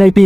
ในปี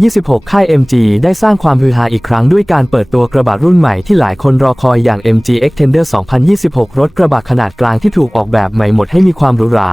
2026 ค่าย MG ได้สร้างความฮือฮาอีกครั้งด้วยการเปิดตัวกระบะรุ่นใหม่ที่หลายคนรอคอยอย่าง MG Xtender 2026 รถกระบะขนาดกลางที่ถูกออกแบบใหม่หมดให้มีความหรูหรา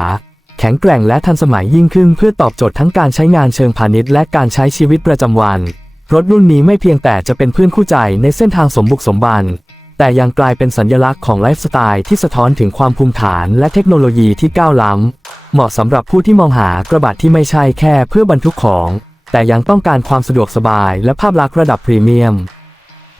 แข็งแกร่งและทันสมัยยิ่งขึ้นเพื่อตอบโจทย์ทั้งการใช้งานเชิงพาณิชย์และการใช้ชีวิตประจำวัน รถรุ่นนี้ไม่เพียงแต่จะเป็นเพื่อนคู่ใจในเส้นทางสมบุกสมบัน แต่ยังกลายเป็นสัญลักษณ์ของไลฟ์สไตล์ที่สะท้อนถึงความภูมิฐานและเทคโนโลยีที่ก้าวล้ำ เหมาะสำหรับผู้ที่มองหากระบะที่ไม่ใช่แค่เพื่อบรรทุกของ แต่ยังต้องการความสะดวกสบายและภาพลักษณ์ระดับพรีเมียม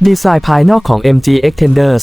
ดีไซน์ภายนอกของ MG Extender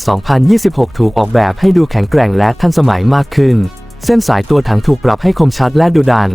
2026 ถูกออกแบบให้ดูแข็งแกร่งและทันสมัยมากขึ้น เส้นสายตัวถังถูกปรับให้คมชัดและดุดัน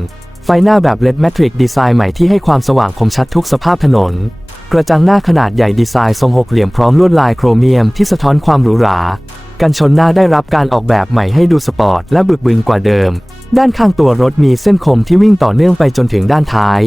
ไฟหน้าแบบ LED Matrix ดีไซน์ใหม่ที่ให้ความสว่างคมชัดทุกสภาพถนน กระจังหน้าขนาดใหญ่ดีไซน์ทรงหกเหลี่ยมพร้อมลวดลายโครเมียมที่สะท้อนความหรูหรากันชนหน้าได้รับการออกแบบใหม่ให้ดูสปอร์ตและบึกบึนกว่าเดิม ด้านข้างตัวรถมีเส้นคมที่วิ่งต่อเนื่องไปจนถึงด้านท้าย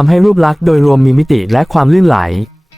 ทำให้รูปลักษณ์โดยรวมมีมิติและความลื่นไหล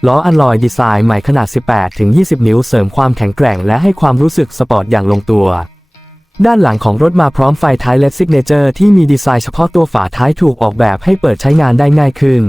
ล้ออัลลอยดีไซน์ใหม่ขนาด 18-20 นิ้วเสริมความแข็งแกร่งและให้ความรู้สึกสปอร์ตอย่างลงตัว ด้านหลังของรถมาพร้อมไฟท้าย LED Signature ที่มีดีไซน์เฉพาะตัวฝาท้ายถูกออกแบบให้เปิดใช้งานได้ง่ายขึ้น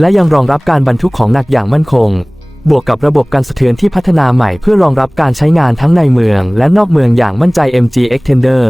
และยังรองรับการบรรทุกของหนักอย่างมั่นคง บวกกับระบบการสะเทือนที่พัฒนาใหม่เพื่อรองรับการใช้งานทั้งในเมือง และนอกเมืองอย่างมั่นใจ MG Extender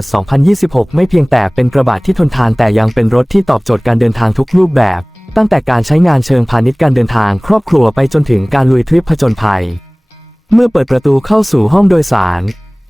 2026 ไม่เพียงแต่เป็นกระบะที่ทนทานแต่ยังเป็นรถที่ตอบโจทย์การเดินทางทุกรูปแบบ ตั้งแต่การใช้งานเชิงพาณิชย์การเดินทางครอบครัวไปจนถึงการลุยทริปผจญภัย เมื่อเปิดประตูเข้าสู่ห้องโดยสาร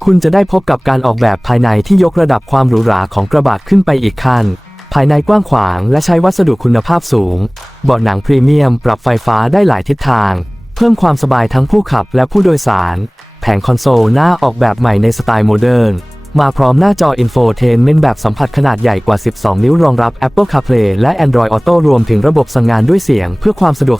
คุณจะได้พบกับการออกแบบภายในที่ยกระดับความหรูหราของกระบะขึ้นไปอีกขั้น ภายในกว้างขวางและใช้วัสดุคุณภาพสูง เบาะหนังพรีเมียม ปรับไฟฟ้าได้หลายทิศทาง เพิ่มความสบายทั้งผู้ขับและผู้โดยสาร แผงคอนโซลหน้าออกแบบใหม่ในสไตล์โมเดิร์น มาพร้อมหน้าจออินโฟเทนเมนต์แบบสัมผัสขนาดใหญ่กว่า 12 นิ้วรองรับ Apple CarPlay และ Android Auto รวมถึงระบบสั่งงานด้วยเสียง เพื่อความสะดวก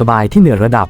สบายที่เหนือระดับ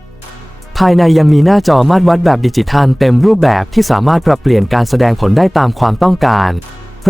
ภายในยังมีหน้าจอมาตรวัดแบบดิจิทัลเต็มรูปแบบที่สามารถปรับเปลี่ยนการแสดงผลได้ตามความต้องการ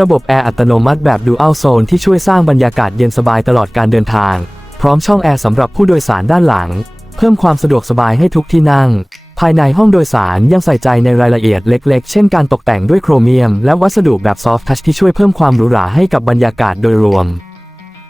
ระบบแอร์อัตโนมัติแบบ Dual Zone ที่ช่วยสร้างบรรยากาศเย็นสบายตลอดการเดินทาง พร้อมช่องแอร์สำหรับผู้โดยสารด้านหลัง เพิ่มความสะดวกสบายให้ทุกที่นั่ง ภายในห้องโดยสารยังใส่ใจในรายละเอียดเล็ก ๆ เช่นการตกแต่งด้วยโครเมียม และวัสดุแบบซอฟท์ทัชที่ช่วยเพิ่มความหรูหราให้กับบรรยากาศโดยรวม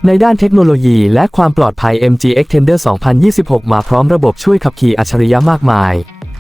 ในด้านเทคโนโลยีและความปลอดภัย MG Extender 2026 มาพร้อมระบบช่วยขับขี่อัจฉริยะมากมาย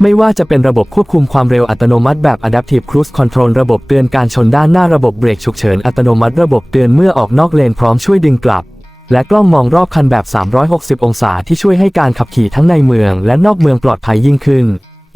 ไม่ว่าจะเป็นระบบควบคุมความเร็วอัตโนมัติแบบ Adaptive Cruise Control ระบบเตือนการชนด้านหน้าระบบเบรกฉุกเฉินอัตโนมัติระบบเตือนเมื่อออกนอกเลนพร้อมช่วยดึงกลับ และกล้องมองรอบคันแบบ 360 องศาที่ช่วยให้การขับขี่ทั้งในเมืองและนอกเมืองปลอดภัยยิ่งขึ้น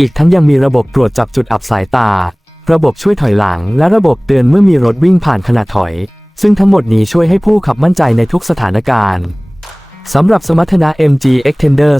อีกทั้งยังมีระบบตรวจจับจุดอับสายตา ระบบช่วยถอยหลัง และระบบเตือนเมื่อมีรถวิ่งผ่านขณะถอย ซึ่งทั้งหมดนี้ช่วยให้ผู้ขับมั่นใจในทุกสถานการณ์สำหรับสมรรถนะ MG Extender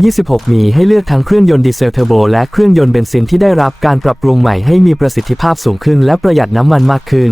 2026 มีให้เลือกทั้งเครื่องยนต์ดีเซลเทอร์โบและเครื่องยนต์เบนซินที่ได้รับการปรับปรุงใหม่ให้มีประสิทธิภาพสูงขึ้นและประหยัดน้ำมันมากขึ้น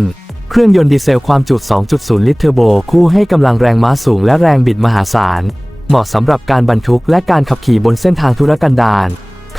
เครื่องยนต์ดีเซลความจุ 2.0 ลิตรเทอร์โบคู่ให้กำลังแรงม้าสูงและแรงบิดมหาศาล เหมาะสำหรับการบรรทุกและการขับขี่บนเส้นทางธุรกันดาร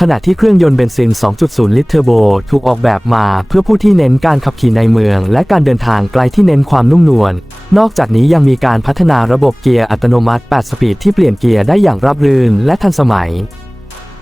ขณะที่เครื่องยนต์เบนซิน 2.0 ลิตรเทอร์โบถูกออกแบบมาเพื่อผู้ที่เน้นการขับขี่ในเมือง และการเดินทางไกลที่เน้นความนุ่มนวล นอกจากนี้ยังมีการพัฒนาระบบเกียร์อัตโนมัติ 8 สปีดที่เปลี่ยนเกียร์ได้อย่างราบรื่นและทันสมัย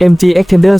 MG Extender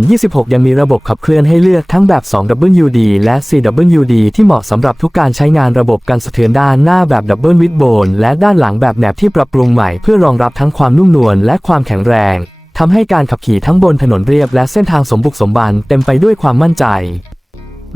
2026 ยังมีระบบขับเคลื่อนให้เลือกทั้งแบบ 2WD และ 4WD ที่เหมาะสำหรับทุกการใช้งานระบบการสะเทือนด้านหน้าแบบ Double Wishbone และด้านหลังแบบแหนบที่ปรับปรุงใหม่เพื่อรองรับทั้งความนุ่มนวลและความแข็งแรงทำให้การขับขี่ทั้งบนถนนเรียบและเส้นทางสมบุกสมบันเต็มไปด้วยความมั่นใจ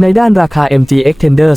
ในด้านราคา MG Extender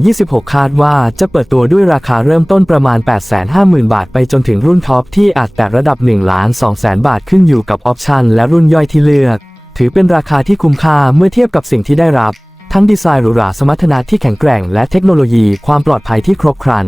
2026 คาดว่าจะเปิดตัวด้วยราคาเริ่มต้นประมาณ 850,000 บาท ไปจนถึงรุ่นท็อปที่อาจแตะระดับ1ล้าน2แสนบาทขึ้นอยู่กับออปชันและรุ่นย่อยที่เลือก ถือเป็นราคาที่คุ้มค่าเมื่อเทียบกับสิ่งที่ได้รับ ทั้งดีไซน์หรูหราสมรรถนะที่แข็งแกร่ง และเทคโนโลยีความปลอดภัยที่ครบครัน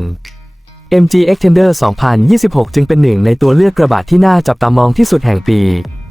MG Extender 2026 จึงเป็นหนึ่งในตัวเลือกกระบะที่น่าจับตามองที่สุดแห่งปี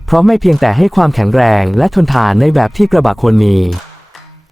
เพราะไม่เพียงแต่ให้ความแข็งแรงและทนทานในแบบที่กระบะควรมี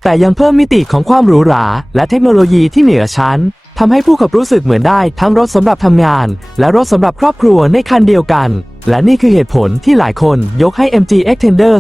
แต่ยังเพิ่มมิติของความหรูหรา และเทคโนโลยีที่เหนือชั้นทำให้ผู้ขับรู้สึกเหมือนได้ทั้งรถสำหรับทำงาน และรถสำหรับครอบครัวในคันเดียวกัน และนี่คือเหตุผลที่หลายคนยกให้ MG Extender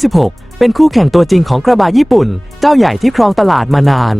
2026 เป็นคู่แข่งตัวจริงของกระบะญี่ปุ่น เจ้าใหญ่ที่ครองตลาดมานาน